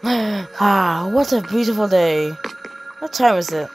ah, what a beautiful day. What time is it?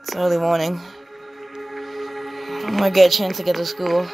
It's early morning. I'm gonna get a chance to get to school.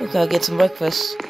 We gotta get some breakfast.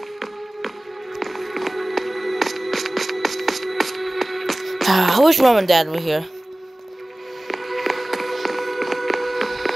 Ah, I wish mom and dad were here.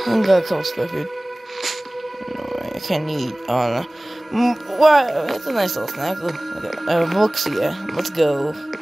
I'm gonna call Squidward. No, I can't eat. Oh no. Well, it's a nice little snack. Okay, uh, books here. Let's go.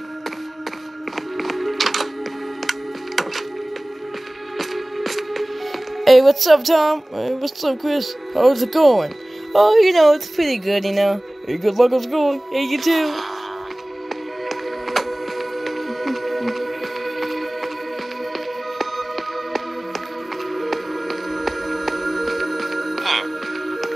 Hey, what's up, Tom? Hey, what's up, Chris? How's it going? Oh, you know, it's pretty good, you know. Hey, good luck at school. Hey, you too.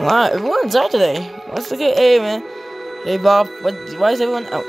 Wow, everyone's out today. What's the good? Hey, man. Hey, Bob. What? Why is everyone out?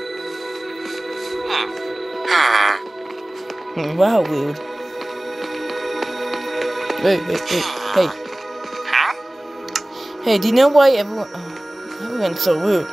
Wow, weird. Hey, hey, hey, hey. Hey, do you know why everyone... Oh, everyone's so weird.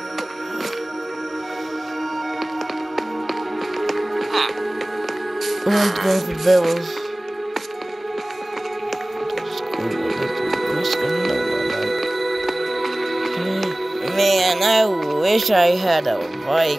Everyone's going for barrels. Man, I wish I had a bike.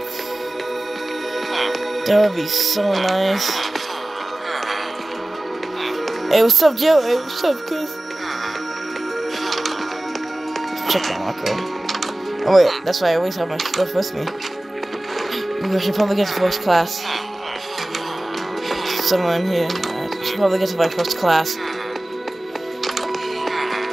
That would be so nice. Hey, what's up, Joe? Hey, what's up, Chris? Check my locker. Oh wait, that's why I always have my stuff with me. I should probably get to first class. Someone here. I should probably get to my first class.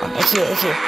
Oh, it's here, it's here.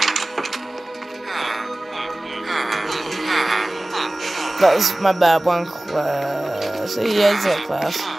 That was my bad one class. Yeah, it's that class.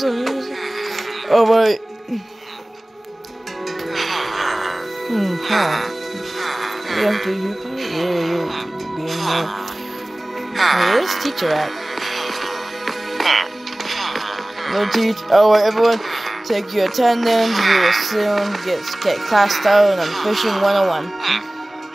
Oh, wait. Hmm, huh. Yeah, do you? Yeah, you're being there. Where's teacher at? No teach. Oh, wait, everyone. Take your attendance. We will soon get get class started on fishing 101.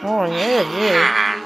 Oh yeah, yeah.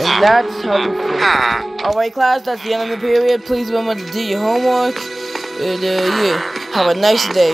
And that's how you feel. Alright class, that's the end of the period. Please remember to do your homework. And uh, yeah, have a nice day.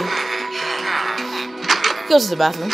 Go to the bathroom.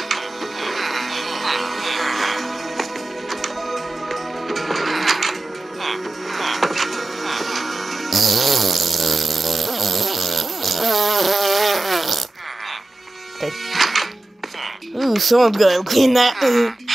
Ooh, someone's gonna clean that.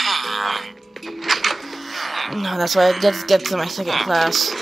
No, that's why I just get to my second class.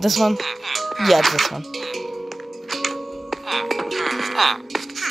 It this one? Yeah, it's this one.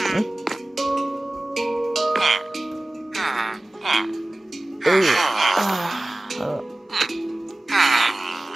Hmm?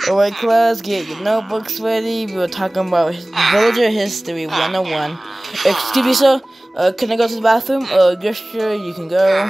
Alright class, get your notebooks ready. We were talking about Villager History 101. Excuse me sir, uh, can I go to the bathroom? Uh, yes sure, you can go.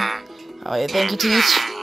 Alright, thank you teach.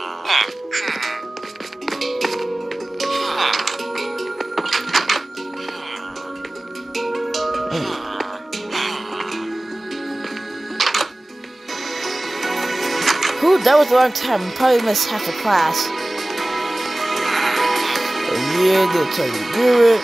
Ooh, that was a long time. Probably missed half the class. Yeah, that's how you do it.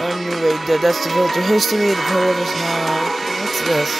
Anyway, that, that's the villager history. The villagers now. What's this?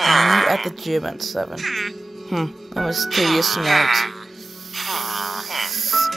Meet at the gym at 7. Hmm, that was tedious tonight.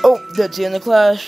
Oh, that's the end of class.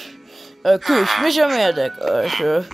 Uh, Chris, miss your medic. Uh, sure.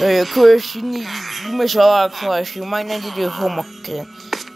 Hey, course, you need, you miss a lot of class. You might need to do homework again.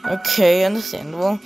Okay, understandable.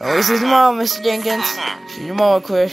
Oh, this is tomorrow, Mr. Jenkins. See you tomorrow, Chris.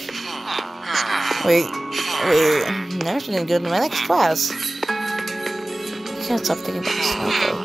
Wait, wait, I'm never gonna go to my next class. I can't stop thinking about Snowball.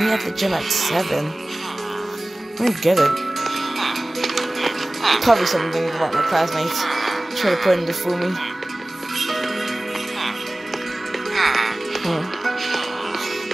Me at the gym at 7. I don't get it. Probably something about my classmates. Try to put in to fool me.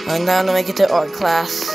I'm now gonna make it to art class.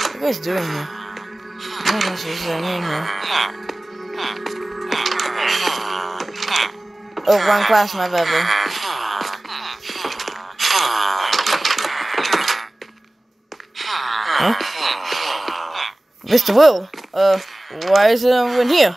What are you guys doing here? I don't know what's here. Oh, wrong class, my bad. Huh? Mr. Will? Uh, why is everyone here?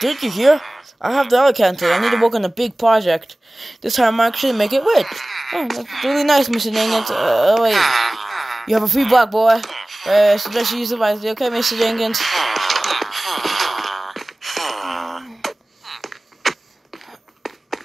Did you hear? I have the other counter. I need to work on a big project. This time I actually make it rich. Oh, that's really nice, Mr. Jenkins. Uh, oh, wait. You have a free block, boy. Uh, suggest you use it wisely. Okay, Mr. Jenkins.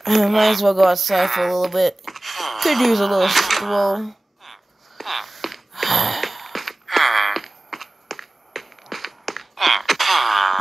Might as well go outside for a little bit. Could use a little stroll.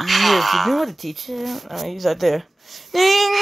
Yes, you know how to teach it? Uh, he's out there. Ding!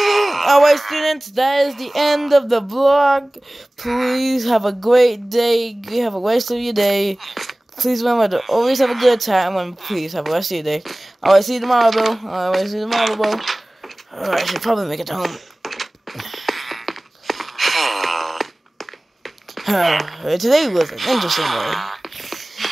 Alright, students, that is the end of the vlog. Please have a great day. Have a rest of your day. Please remember to always have a good time and please have a rest of your day. Alright, see you tomorrow, bro. Alright, see you tomorrow, bro. Alright, I should probably make it to home. Today was an interesting day.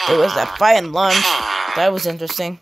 There was that fine lunch. That was interesting.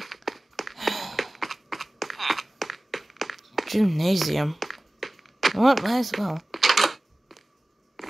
Gymnasium. What? Might as well. I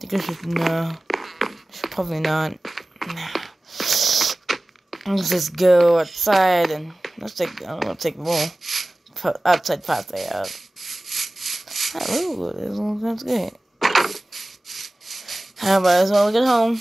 think I should, no. should probably not. Let's just go outside and let's take, I don't want to take more outside path they have. Oh, this one sounds good. How about as well get home?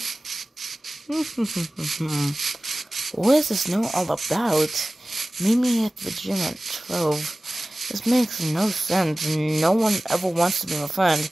what is the snow all about? Meet me at the gym at 12. This makes no sense. No one ever wants to be my friend.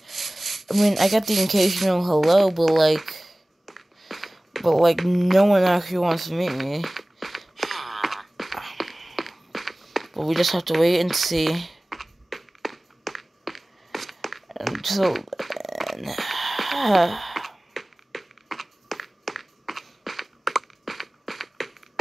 I mean, I got the occasional hello, but like... But like, no one actually wants to meet me. But we just have to wait and see. Until then...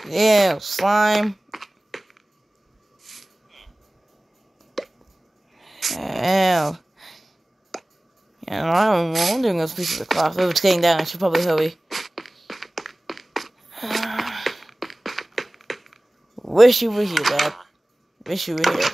yeah, slime. Hell. Yeah, I'm doing those pieces of cloth. If oh, it's getting down, I should probably hurry. Wish you were here, Dad. Wish you were here.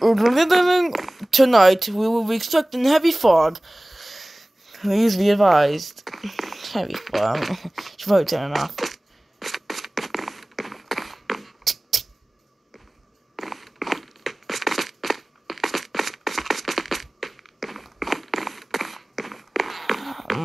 Tonight, we will be expecting heavy fog. Please be advised. Heavy fog. Should probably turn it off.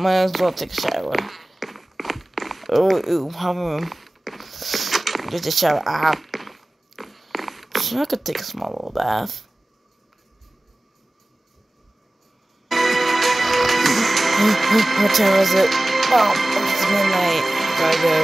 Might as well take a shower. Oh, ooh, room. Just a shower. Ah. So I could take a small little bath. what time is it? Oh, it's midnight. Gotta go.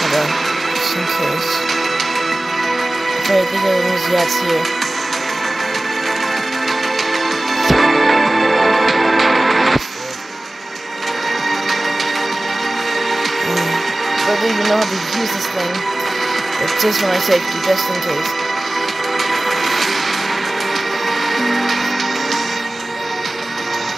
Hold on. Just in. If I think everyone's yet here. Don't even know how to use this thing. It's just for my safety, just in case.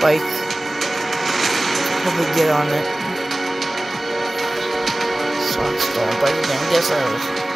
Bike. Probably get on it. Stone, but again, guess I was.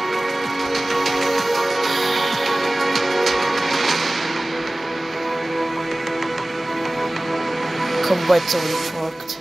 Couple bites already trucked.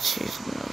She's another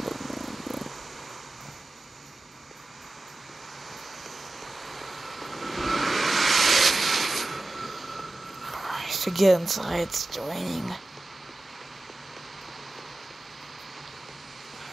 To get inside, it's raining.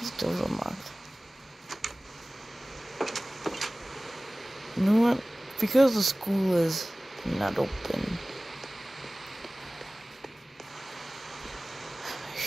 Still unlocked. You know what? Because the school is not open.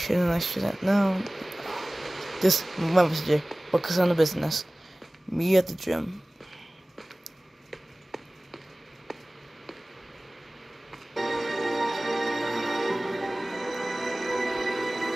Shouldn't, I shouldn't. No. Just remember, Jay, focus on the business. Me at the gym.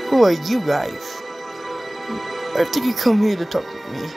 Who are you guys? I think you come here to talk with me.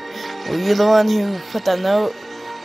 Were you the one who put that note?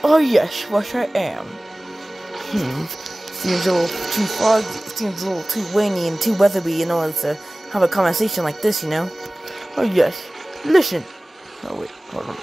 Oh yes, what I am. Hmm. Seems a little too foggy, seems a little too rainy and too weatherby in order to have a conversation like this, you know? Oh, yes. Listen. Oh, wait, hold on.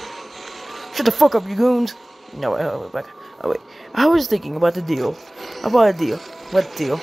Shut the fuck up, you goons! No, wait, oh, wait. Oh, wait. I was thinking about the deal. About a deal. What deal?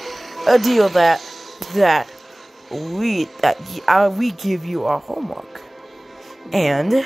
A deal that, that, we, that, uh, we give you our homework. And,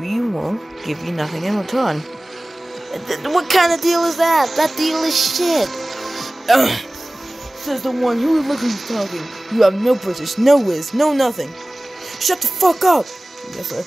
we won't give you nothing in return. What kind of deal is that? That deal is shit. Ugh. Says the one who look who's talking. You have no purchase, no whiz, no nothing. Shut the fuck up. Yes, sir.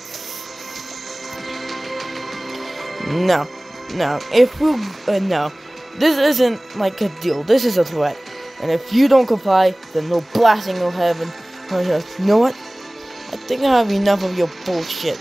No, no. If we, uh, no, this isn't like a deal. This is a threat. And if you don't comply, then no blasting will happen. You know what? I think I have enough of your bullshit.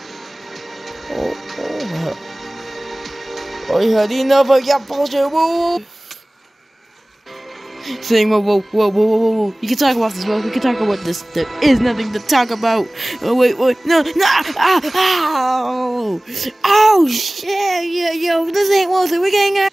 Oh, oh. I had enough of your bullshit. Whoa. Saying whoa, whoa, whoa, whoa, whoa, whoa. You can talk about this, bro. We can talk about this. There is nothing to talk about. Oh, wait, wait. No, no. Ah, ow. Oh, shit. Yo, yo, this ain't worth it. We're getting out.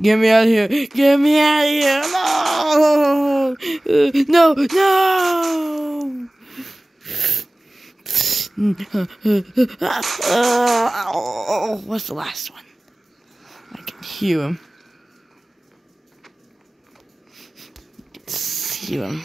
Get me out of here. Get me out of here. No. Uh, no, no. Uh, what's the last one? I can hear him. Him.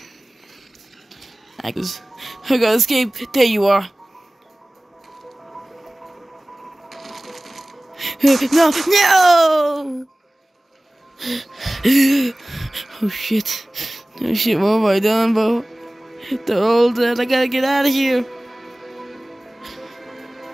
I gotta escape. There you are. No, no! Oh shit. Oh shit, what have I done, bro? They're all dead. Uh, I gotta get out of here.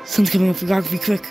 Sun's coming up photography quick.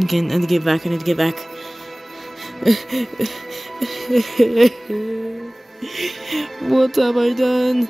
Again, I get back, to get back. what have I done?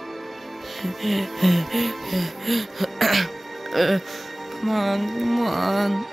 come on, come on.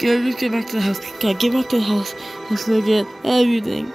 Go, let's get back to the house. Gotta get back to the house. Let's look at everything.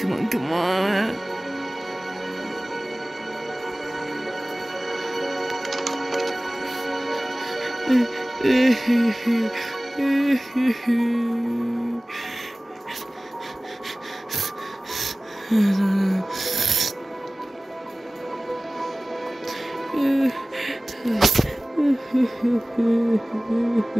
come on, come on. I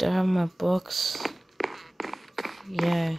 have my books? Yeah.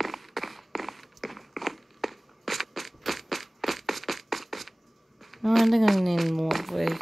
No, I think I need more break.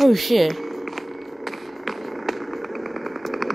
Oh shit.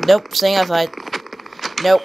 Nope, staying outside. Nope.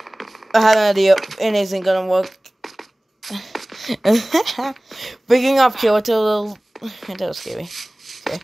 I had an idea. It isn't gonna work. Breaking up until that was scary. Okay.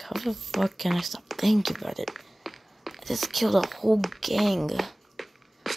How the fuck can I stop thinking about it? I just killed a whole gang.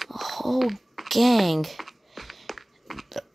A whole gang.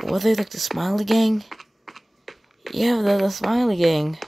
Were they like the Smiley Gang? Yeah, they're the Smiley Gang.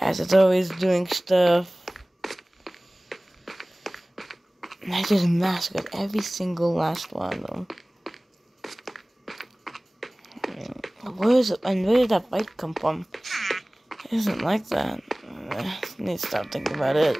As it's always doing stuff. I just massacred every single last one of them. Where is it? And where did that fight come from? It isn't like that. I need to stop thinking about it.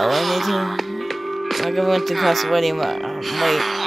Oh, I need to. Like I went to already. Um, wait.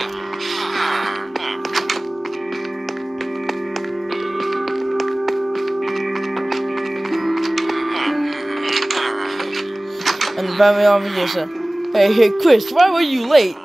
And family obligation. Hey, hey, Chris, why were you late?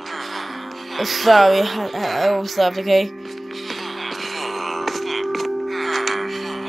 Sorry, I, I overslept, okay?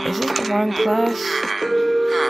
Is this the wrong class?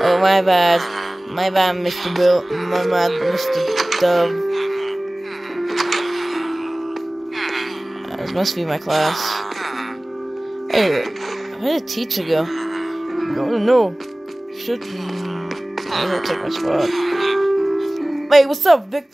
Oh, my bad. My bad, Mr. Bill. My bad, Mr. Dub. Uh, this must be my class. Hey, where did the teacher go? No, don't know. Should. I'm gonna take my spot. Hey, what's up, Vic?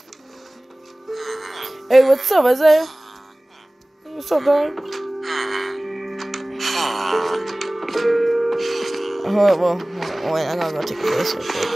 Hey, what's up, Isaiah? Stop dying. Oh, well, wait, I gotta go take a piss real quick.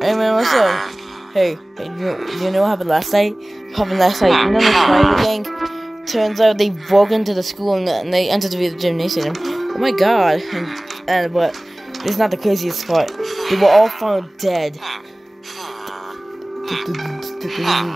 Hey man, what's up? Hey, hey, you, you know what happened last night? What happened last night? The Smiley Gang? Turns out they broke into the school and, and they entered the gymnasium. Oh my god. And, and but it's not the craziest part. They were all found dead.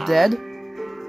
Dead?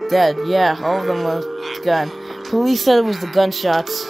Dead, yeah, all of them were gone. Police said it was the gunshots.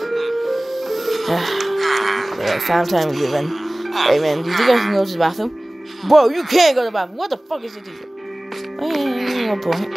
yeah, time leaving. Hey man, do you think I can go to the bathroom? Bro, you can't go to the bathroom. What the fuck is? Oh yeah, one point.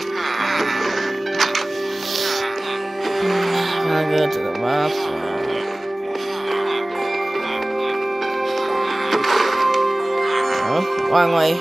I go to the bathroom. Wrong way.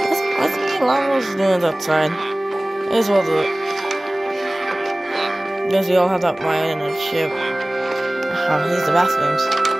What's, what's Lamos doing outside? Here's what the because we all have that wire in a ship. Oh, here's the bathrooms.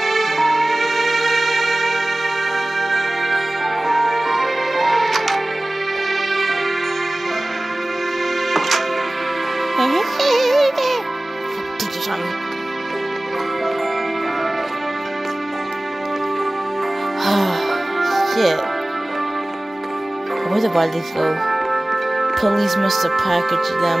Police must have packaged them.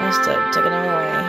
Must have taken them away.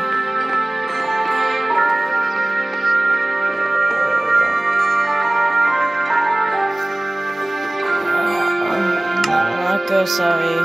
Oh, Marco, sorry.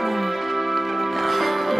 Hmm.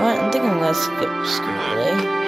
I think I'm gonna skip school today.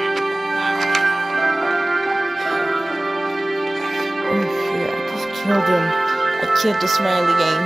Killed the smiley gang.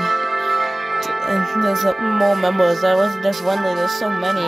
And there's uh, more members. I wasn't just wondering, there's so many.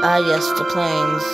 Ah yes, the plains.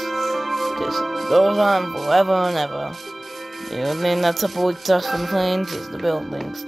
Goes on forever and ever. The only thing that's with us and plains is the buildings.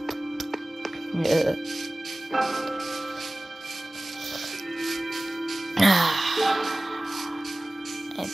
Yeah.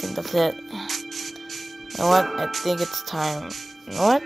Think that's it. You know what? I think it's time. You know what?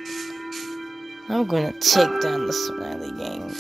I'm gonna take down the Smiley Gang.